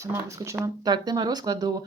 Сама вискочила. Так, тема розкладу.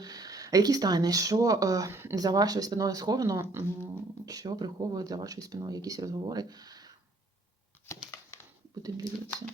Якісь тайни, що е, за вашою спиною сховано, що приховують за вашою спиною якісь розговори. Будемо дивитися.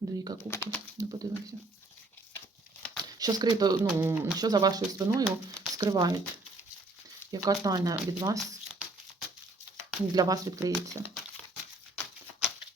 Двійка кубків. Ну, подивимося. Що скрито, ну, що за вашою спиною скривають? Яка тайна від вас для вас відкриється?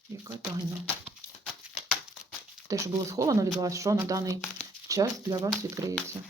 Яка тайна? Те, що було сховано від вас, що на даний час для вас відкриється?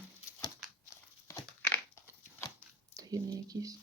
Таємні якісь.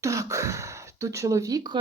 Так, тут чоловік,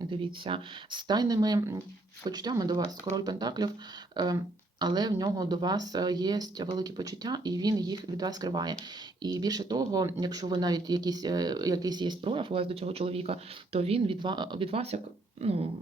дивіться, з тайними почуттями до вас, король Пентаклів, е, але в нього до вас е, є великі почуття, і він їх від вас скриває. І більше того, якщо ви навіть якийсь, е, якийсь є прояв у вас до цього чоловіка, то він від, ва- від вас як, ну,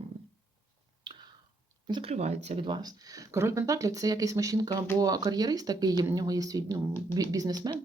закривається від вас. Король Пентаклів це якийсь мужчинка або кар'єрист, такий, в нього є свій ну, бізнесмен,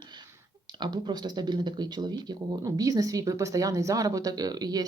або просто стабільний такий чоловік, якого ну, бізнес свій, постійний заробіток е, є.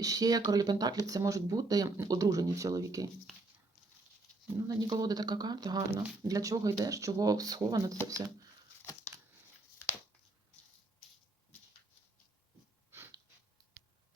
Ще королі Пентаклів це можуть бути одружені чоловіки. Ну, на дні така карта гарна. Для чого йдеш? Чого сховано це все?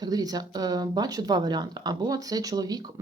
Так, дивіться, е, бачу два варіанти. Або це чоловік,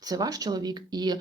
це ваш чоловік, і е,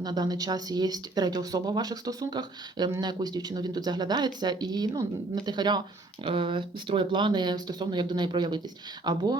на даний час є третя особа в ваших стосунках, е, на якусь дівчину він тут заглядається і ну, на тихаря е, строє плани стосовно як до неї проявитись. Або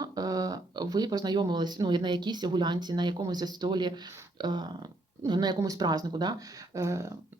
ви познайомились ну, на якійсь гулянці, на якомусь застолі, ну, на якомусь празднику. Да?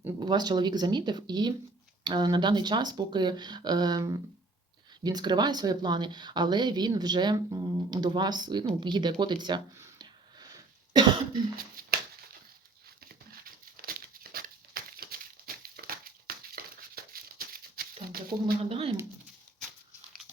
Вас чоловік замітив, і на даний час, поки. Він скриває свої плани, але він вже до вас ну, їде, котиться. Так, для кого ми гадаємо?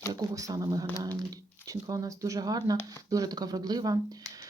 Для кого саме ми гадаємо? Дівчинка у нас дуже гарна, дуже така вродлива,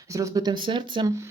з розбитим серцем,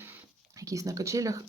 якісь на качелях.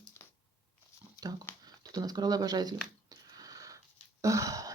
Так, тут у нас королева жезлів.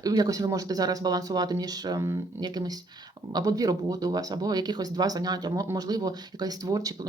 Якось ви можете зараз балансувати між ем, якимись або дві роботи у вас, або якихось два заняття, можливо, якісь творчі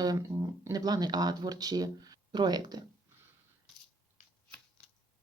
не плани, а творчі проекти.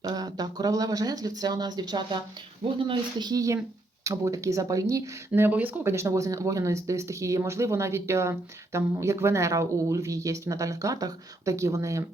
Е, Так, королева жезлів це у нас дівчата вогняної стихії. Або такі запальні, не обов'язково, звісно, вогняної стихії, можливо, навіть е, там, як Венера у Льві є в натальних картах, такі вони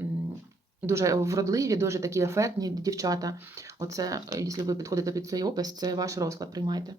дуже вродливі, дуже такі ефектні дівчата. Оце, якщо ви підходите під цей опис, це ваш розклад приймайте.